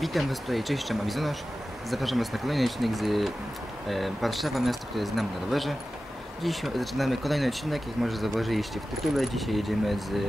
Witam Was tutaj, cześć, Czema Bizonosz. Zapraszam Was na kolejny odcinek z e, Warszawa, miasto, które znam na rowerze. Dziś zaczynamy kolejny odcinek, jak może zauważyliście w tytule. Dzisiaj jedziemy z... Mm,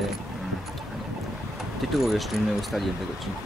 nie, tytułu jeszcze nie ustaliłem tego odcinku.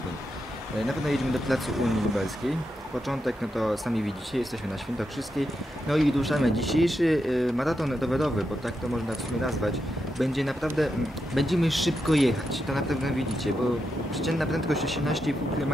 E, na pewno jedziemy do placu Unii Lubelskiej. Początek, no to sami widzicie, jesteśmy na Świętokrzyskiej. No i ruszamy. Dzisiejszy e, maraton rowerowy, bo tak to można w sumie nazwać, będzie naprawdę... Będziemy szybko jechać, to na pewno widzicie, bo przeciętna prędkość 18,5 km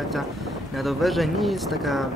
na rowerze nie jest taka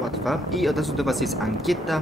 łatwa. I od razu do Was jest ankieta. E,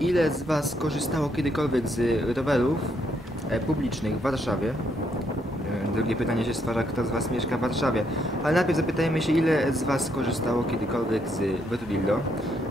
Ile z Was korzystało kiedykolwiek z rowerów e, publicznych w Warszawie? Drugie pytanie się stwarza, kto z Was mieszka w Warszawie. Ale najpierw zapytajmy się, ile z Was korzystało kiedykolwiek z Vetudillo.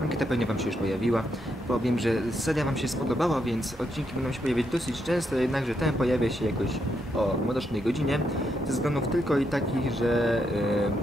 Ankieta pewnie Wam się już pojawiła. Powiem, że seria Wam się spodobała, więc odcinki będą się pojawiać dosyć często, jednakże ten pojawia się jakoś o mrocznej godzinie. Ze względów tylko i takich, że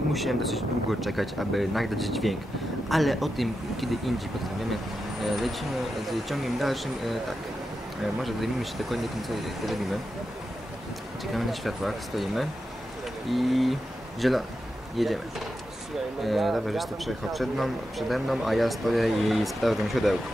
e, musiałem dosyć długo czekać, aby nagrać dźwięk. Ale o tym kiedy indziej porozmawiamy. E, lecimy z ciągiem dalszym. E, tak, e, może zajmijmy się dokładnie tym, co robimy. Czekamy na światłach, stoimy i zielony. Jedziemy. E, rowerzysta przejechał przed przede mną, a ja stoję i sprawdzam siodełko.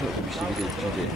No, żebyście wiedzieli co się dzieje.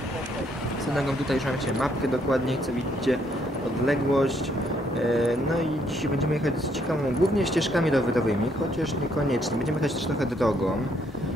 Z nogą tutaj już mam się mapkę dokładnie, co widzicie, odległość. E, no i dzisiaj będziemy jechać z ciekawą, głównie ścieżkami rowerowymi, chociaż niekoniecznie. Będziemy jechać też trochę drogą.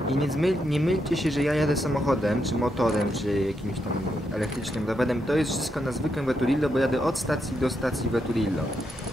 I nie, zmyl, nie mylcie się, że ja jadę samochodem, czy motorem, czy jakimś tam elektrycznym rowerem. To jest wszystko na zwykłym Veturillo, bo jadę od stacji do stacji Veturillo.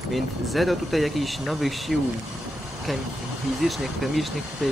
Więc zero tutaj jakichś nowych sił fizycznych, chemicznych tutaj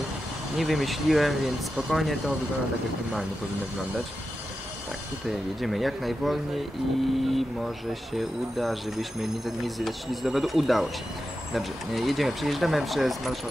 nie wymyśliłem, więc spokojnie to wygląda tak jak normalnie powinno wyglądać. Tak, tutaj jedziemy jak najwolniej i może się uda, żebyśmy nie, nie zlecili z roweru. Udało się. Dobrze, e, jedziemy, przejeżdżamy przez marszał...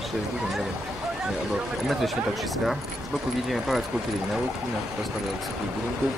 Jeszcze jest dużą drogę obok metro Świętokrzyska. Z boku widzimy Pałac Kultury i Nauki na prosto do wysokich budynków.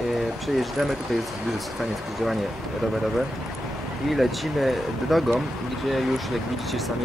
E, Przejeżdżamy, tutaj jest duże stanie skrzyżowanie rowerowe i lecimy drogą, gdzie już jak widzicie sami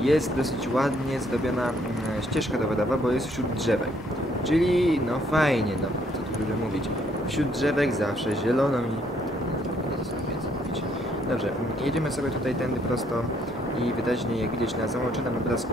jest dosyć ładnie zdobiona mm, ścieżka rowerowa, bo jest wśród drzewek. Czyli no fajnie, no co tu dużo mówić. Wśród drzewek zawsze zielono i... Nie to sobie więcej mówić. Dobrze, jedziemy sobie tutaj tędy prosto i wyraźnie jak widać na załączonym obrazku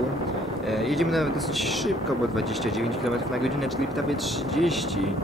e, jedziemy nawet dosyć szybko, bo 29 km na godzinę, czyli prawie 30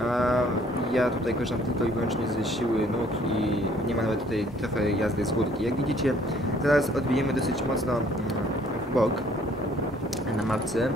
a ja tutaj korzystam tylko i wyłącznie ze siły nóg i nie ma nawet tutaj trochę jazdy z górki. Jak widzicie, teraz odbijemy dosyć mocno w bok na mapce.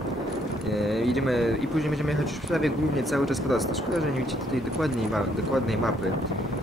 E, Jedziemy i później będziemy jechać już prawie głównie cały czas prosto. Szkoda, że nie widzicie tutaj dokładnej, ma dokładnej mapy.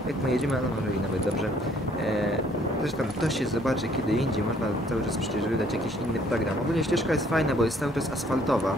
Jak my jedziemy, no może i nawet dobrze. E, Zresztą to się zobaczy kiedy indziej, można cały czas przecież wydać jakiś inny program. Ogólnie ścieżka jest fajna, bo jest cały czas asfaltowa.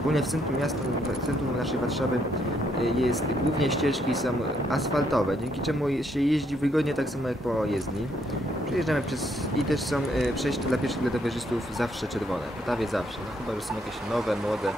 Ogólnie w centrum miasta, w centrum naszej Warszawy y, jest głównie ścieżki są asfaltowe, dzięki czemu się jeździ wygodnie tak samo jak po jezdni. Przejeżdżamy przez i też są y, przejścia dla pieszych dla rowerzystów zawsze czerwone, prawie zawsze. No chyba, że są jakieś nowe, młode,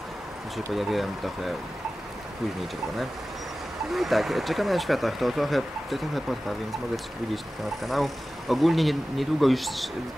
to się pojawiają trochę później czerwone. No i tak, czekamy na światłach, to trochę, to trochę potrwa, więc mogę coś powiedzieć na temat kanału. Ogólnie nie, niedługo już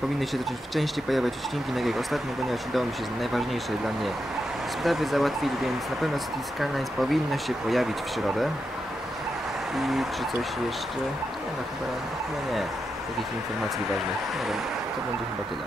powinny się zacząć częściej pojawiać odcinki, tak jak ostatnio, ponieważ udało mi się najważniejsze dla mnie sprawy załatwić, więc na pewno City Skylines powinno się pojawić w środę. I czy coś jeszcze? Nie no, chyba, chyba nie. Takich informacji ważnych. Nie wiem, to będzie chyba tyle.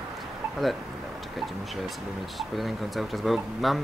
Ale no, czekajcie, muszę sobie mieć pod ręką cały czas, bo mam,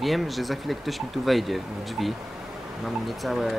wiem, że za chwilę ktoś mi tu wejdzie w drzwi. Mam niecałe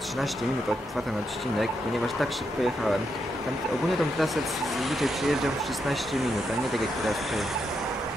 13 minut trwa ten odcinek, ponieważ tak szybko jechałem. Tam, ogólnie tą trasę zazwyczaj przejeżdżam w 16 minut, a nie tak jak teraz tutaj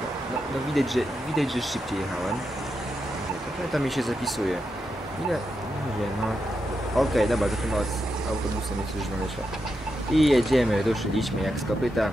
no, no, no widać, że widać, że szybciej jechałem. Trochę to mi się zapisuje. Ile? Nie wiem, no. Okej, dobra, to chyba z autobusem jest już zielone światło. I jedziemy, ruszyliśmy jak z kopyta.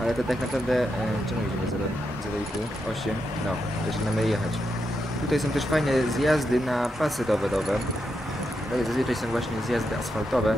Ale to tak naprawdę... E, czemu jedziemy 0, 0,5? 8? No, zaczynamy jechać. Tutaj są też fajne zjazdy na pasy rowerowe. Zazwyczaj są właśnie zjazdy asfaltowe,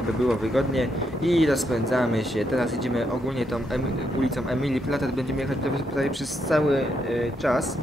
aby było wygodnie. I rozpędzamy się. Teraz jedziemy ogólnie tą em ulicą Emilii Platet. Będziemy jechać prawie, prawie przez cały y, czas.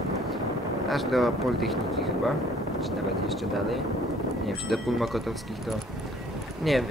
Aż do Politechniki chyba. Czy nawet jeszcze dalej. Nie wiem, czy do pól mokotowskich to Nie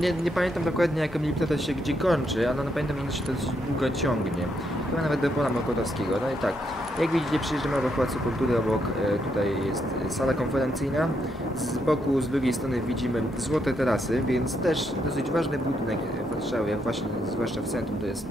nie, nie pamiętam dokładnie jaka milipta się gdzie kończy, ale no pamiętam, że się to długo ciągnie. Chyba nawet do pola Mokotowskiego. No i tak, jak widzicie przyjeżdżamy obok Pałacu Kultury, obok e, tutaj jest sala konferencyjna. Z boku, z drugiej strony widzimy złote tarasy, więc też dosyć ważny budynek w Warszawie, właśnie zwłaszcza w centrum, to jest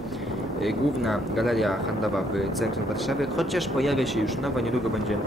e, główna galeria handlowa w centrum Warszawy, chociaż pojawia się już nowa, niedługo będzie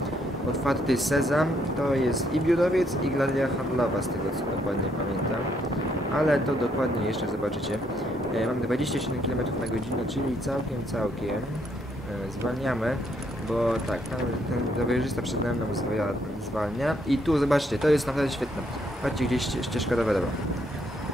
otwarty Sezam, to jest i biurowiec i galeria handlowa, z tego co dokładnie pamiętam, ale to dokładnie jeszcze zobaczycie. E, Mamy 27 km na godzinę, czyli całkiem, całkiem e, zwalniamy, bo tak, tam ten rowerzysta przede mną zwalnia, zwalnia i tu zobaczcie, to jest naprawdę świetne. Patrzcie gdzieś ście- ścieżka rowerowa.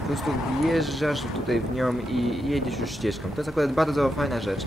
Po prostu wjeżdżasz tutaj w nią i jedziesz już ścieżką. To jest akurat bardzo fajna rzecz.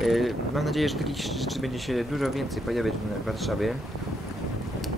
Yy, Mam nadzieję, że takich rzeczy będzie się dużo więcej pojawiać w Warszawie.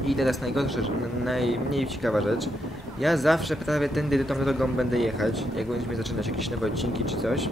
I teraz najgorsza, najmniej ciekawa rzecz. Ja zawsze prawie tędy tą drogą będę jechać, jak będziemy zaczynać jakieś nowe odcinki czy coś. yy,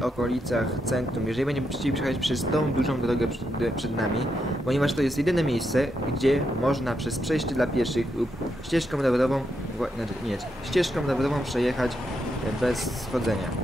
W okolicach centrum, jeżeli będziemy chcieli przejechać przez tą dużą drogę przed, nami, ponieważ to jest jedyne miejsce, gdzie można przez przejście dla pieszych lub ścieżką rowerową, znaczy nie, ścieżką rowerową przejechać e, bez schodzenia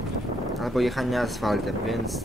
albo jechania asfaltem, więc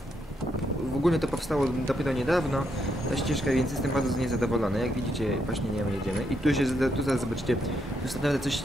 w ogóle to powstało dopiero niedawno, ta ścieżka, więc jestem bardzo niezadowolony. Jak widzicie, właśnie nią jedziemy. I tu się, tu zaraz zobaczycie, to jest naprawdę coś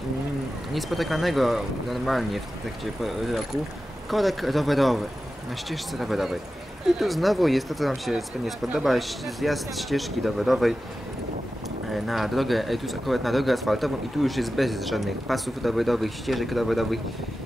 niespotykanego normalnie w trakcie roku. Korek rowerowy, na ścieżce rowerowej. I tu znowu jest to, co Wam się pewnie spodoba, zjazd ścieżki rowerowej e, na drogę, e, tu jest akurat na drogę asfaltową i tu już jest bez żadnych pasów rowerowych, ścieżek rowerowych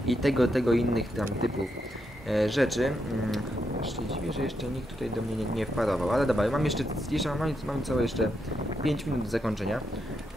i tego, tego innych tam typów rzeczy. Mm, Aż się dziwię, że jeszcze nikt tutaj do mnie nie, nie wparował, ale dobra, mam jeszcze, jeszcze mam, mam całe jeszcze 5 minut do zakończenia.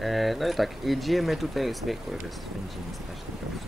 E, no i tak, jedziemy tutaj sobie, jest spędzimy strasznie dobrze.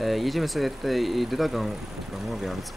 E, jedziemy sobie tutaj drogą, tylko mówiąc,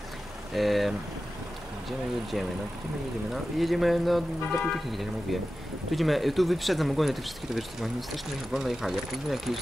e, gdzie my jedziemy, no gdzie my jedziemy, no jedziemy no, do Politechniki, tak jak mówiłem. Tu jedziemy, tu wyprzedzam ogólnie tych wszystkich rowerzystów, oni strasznie wolno jechali, jak jakieś,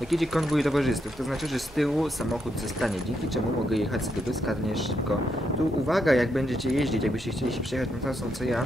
jak jedzie konwój rowerzystów, to znaczy, że z tyłu samochód zostanie, dzięki czemu mogę jechać sobie bezkarnie szybko. Tu uwaga, jak będziecie jeździć, jakbyście chcieli się przejechać na trasą co ja,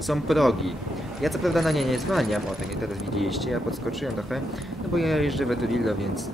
są progi. Ja co prawda na nie nie zwalniam, o tak jak teraz widzieliście, ja podskoczyłem trochę, no bo ja jeżdżę w Etudillo, więc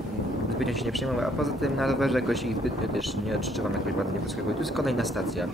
zbytnio się nie a poza tym na rowerze jakoś ich zbytnio też nie odczuwam jakoś bardzo nie podskakuję. Tu jest kolejna stacja.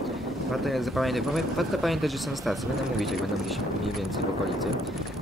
Warto zapamiętać, warto pamiętać, że są stacje, będę mówić jak będą gdzieś mniej więcej w okolicy.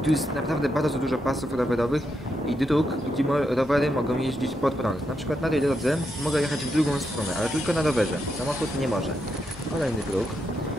Tu jest naprawdę bardzo dużo pasów rowerowych i dróg, gdzie rowery mogą jeździć pod prąd. Na przykład na tej drodze mogę jechać w drugą stronę, ale tylko na rowerze. Samochód nie może. Kolejny próg.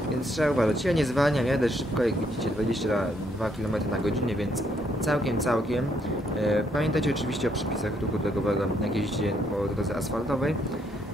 Więc trzeba uważać. Ja nie zwalniam, jadę szybko, jak widzicie, 22 km na godzinę, więc całkiem, całkiem. E, pamiętajcie oczywiście o przepisach ruchu drogowego, jak jeździcie po drodze asfaltowej.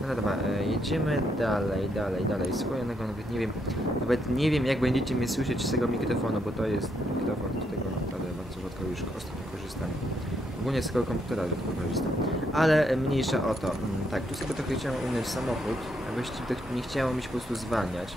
No dobra, e, jedziemy dalej, dalej, dalej. Swojonego nawet nie wiem, nawet nie wiem jak będziecie mnie słyszeć z tego mikrofonu, bo to jest mikrofon, naprawdę bardzo rzadko już ostatnio korzystam. Ogólnie z tego komputera rzadko korzystam. Ale e, mniejsza o to. Mm, Tak, tu sobie trochę chciałem umieć samochód, właściwie tak nie chciało mi się po prostu zwalniać.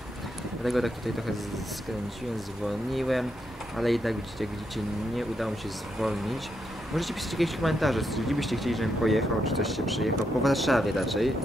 Dlatego tak tutaj trochę skręciłem, zwolniłem, ale jednak widzicie, jak widzicie, nie udało mi się zwolnić. Możecie pisać jakieś komentarze, gdzie byście chcieli, żebym pojechał, czy coś się przyjechał, po Warszawie raczej.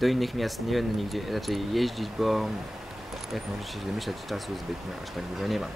Do innych miast nie będę nigdzie raczej jeździć, bo jak możecie się domyślać, czasu zbytnio aż tak dużo nie mam.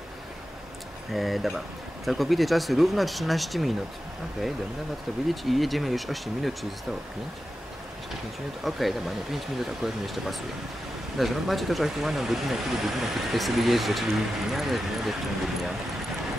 E, dobra. Całkowity czas równo 13 minut. Okej, dobra, warto to wiedzieć i jedziemy już 8 minut, czyli zostało 5. Jeszcze 5 minut. Okej, dobra, nie, 5 minut akurat mi jeszcze pasuje. Dobrze, no macie też aktualną godzinę, kiedy godzina, kiedy tutaj sobie jeżdżę, czyli w miarę, w miarę w ciągu dnia.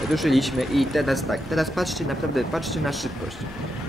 Ruszyliśmy i teraz tak, teraz patrzcie, naprawdę patrzcie na szybkość.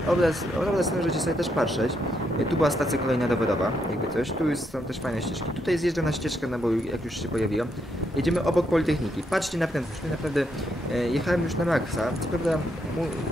Obraz, obraz możecie sobie też patrzeć. E, Tu była stacja kolejna rowerowa, jakby coś. Tu są też fajne ścieżki. Tutaj zjeżdża na ścieżkę, no bo jak już się pojawiło. Jedziemy obok Politechniki. Patrzcie na prędkość. Tu naprawdę e, jechałem już na maksa. Co prawda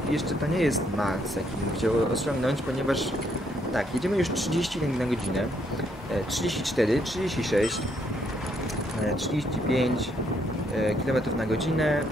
jeszcze to nie jest maks, jaki bym chciał osiągnąć, ponieważ tak, jedziemy już 30 na godzinę. E, 34, 36, e, 35 e, km na godzinę. E,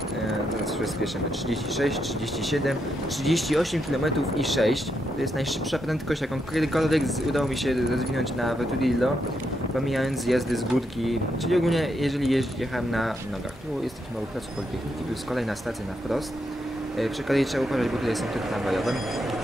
Teraz przyspieszymy 36, 37, 38 km i 6. To jest najszybsza prędkość, jaką kiedykolwiek udało mi się rozwinąć na Vetudillo, pomijając jazdy z górki, czyli ogólnie jeżeli jeździ, jechałem na nogach. Tu jest taki mały plac Politechniki, tu jest kolejna stacja na wprost. E, Przy kolei trzeba uważać, bo tutaj są tory tramwajowe.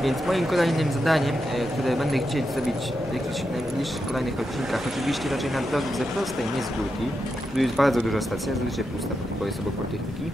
Więc moim kolejnym zadaniem, e, które będę chciał zrobić w jakichś najbliższych kolejnych odcinkach, oczywiście raczej na drodze prostej, nie z górki, tu jest bardzo duża stacja, zazwyczaj pusta, bo jest obok Politechniki,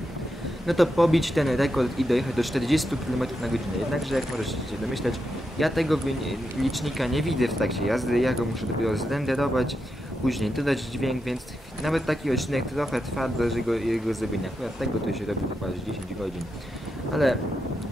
no to pobić ten rekord i dojechać do 40 km na godzinę. Jednakże, jak możecie się domyśleć, ja tego licznika nie widzę w trakcie jazdy, ja go muszę dopiero zrenderować, później dodać dźwięk, więc nawet taki odcinek trochę trwa do jego, jego zrobienia. Akurat tego to się robi chyba z 10 godzin. Ale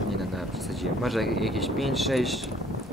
nie no, no przesadziłem. Może jakieś 5-6,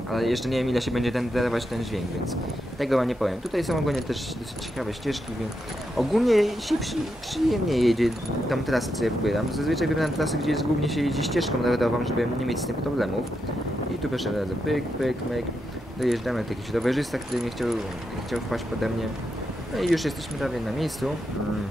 ale jeszcze nie wiem ile się będzie renderować ten dźwięk, więc tego wam nie powiem. Tutaj są ogólnie też dosyć ciekawe ścieżki, więc ogólnie się przy, przyjemnie jedzie tą trasę, co ja wybieram. Zazwyczaj wybieram trasy, gdzie jest głównie się jeździ ścieżką narodową, żeby nie mieć z tym problemów. I tu proszę bardzo, pyk, pyk, myk. Dojeżdżamy do jakiegoś rowerzysta, który nie chciał, nie chciał wpaść pode mnie. No i już jesteśmy prawie na miejscu. Mm.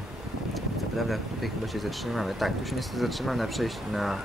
Co prawda tutaj chyba się zatrzymamy. Tak, tu się niestety zatrzymamy na przejść na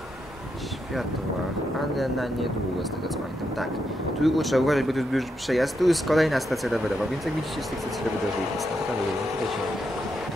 światłach, ale na niedługo z tego co pamiętam. Tak, tu trzeba uważać, bo tu duży przejazd. Tu jest kolejna stacja rowerowa, więc jak widzicie z tych stacji rowerowych jest naprawdę dużo. Tutaj się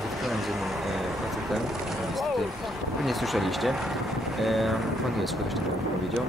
zetknąłem z jednym e, facetem, niestety pewnie słyszeliście. E, po angielsku też tak powiedział.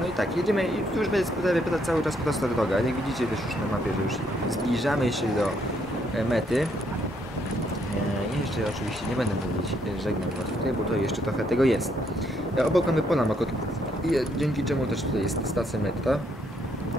No i tak, jedziemy i już jest prawie pra- cały czas prosta droga. Jak widzicie też już na mapie, że już zbliżamy się do e, mety. E, I jeszcze oczywiście nie będę mówić, e, żegnam was tutaj, bo to jeszcze trochę tego jest. Obok mamy pola makotów, dzięki czemu też tutaj jest stacja metra.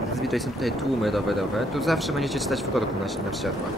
Zazwyczaj są tutaj tłumy rowerowe, tu zawsze będziecie stać w korku na, na światłach.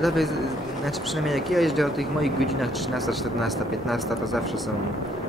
Z- znaczy przynajmniej jak ja jeżdżę o tych moich godzinach 13, 14, 15, to zawsze są,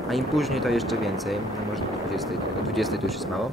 a im później to jeszcze więcej, no może do 20, do 20 to już jest mało.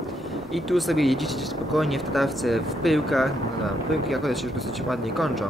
I tu sobie jedziecie spokojnie w trawce, w pyłkach, no, no pyłki akurat się już dosyć ładnie kończą,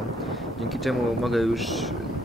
dzięki czemu mogę już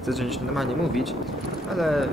zacząć normalnie mówić, ale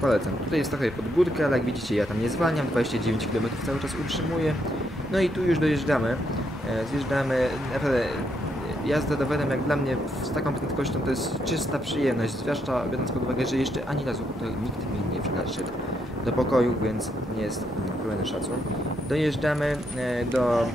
polecam. Tutaj jest trochę pod górkę, ale jak widzicie ja tam nie zwalniam, 29 km cały czas utrzymuję. No i tu już dojeżdżamy. E, Zjeżdżamy, naprawdę jazda rowerem jak dla mnie z taką prędkością to jest czysta przyjemność, zwłaszcza biorąc pod uwagę, że jeszcze ani razu tutaj nikt mi nie przyszedł do pokoju, więc nie jest pełen szacun. Dojeżdżamy e, do e,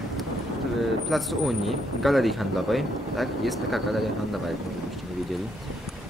Placu Unii, galerii handlowej, tak? Jest taka galeria handlowa, jak byście nie wiedzieli.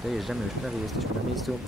Dojeżdżamy już prawie, jesteśmy na miejscu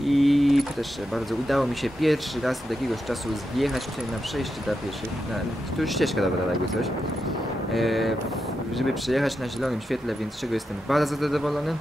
i też bardzo udało mi się pierwszy raz od jakiegoś czasu zjechać tutaj na przejście dla pieszych, na, tu ścieżka dobra, jakby coś, e, żeby przejechać na zielonym świetle, więc czego jestem bardzo zadowolony.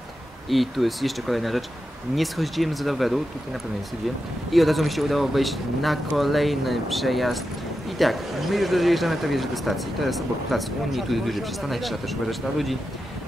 I tu jest jeszcze kolejna rzecz, nie schodziłem z roweru, tutaj na pewno nie schodziłem i od razu mi się udało wejść na kolejny przejazd. I tak, my już dojeżdżamy prawie do stacji. To jest obok Plac Unii, tu jest duży przystanek, trzeba też uważać na ludzi.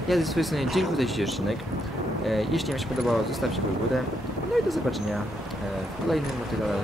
Ja ze swojej strony dziękuję za dzisiejszy odcinek. E, jeśli Wam się podobało, zostawcie w górę. No i do zobaczenia e, w kolejnym materiale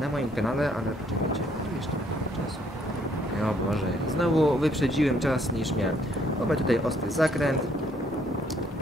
na moim kanale, ale poczekajcie, tu jeszcze czasu. O Boże, znowu wyprzedziłem czas niż miałem. Mamy tutaj ostry zakręt.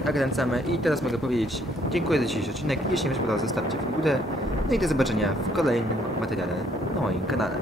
Nakręcamy i teraz mogę powiedzieć dziękuję za dzisiejszy odcinek. Jeśli Wam się podobał, zostawcie w górę. No i do zobaczenia w kolejnym materiale na moim kanale.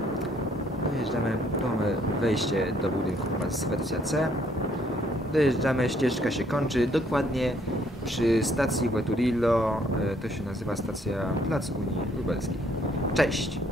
Dojeżdżamy, tu mamy wejście do budynku, wersja C. Dojeżdżamy, ścieżka się kończy dokładnie przy stacji Veturillo, e, to się nazywa stacja Plac Unii Lubelskiej. Cześć!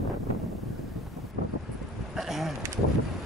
one.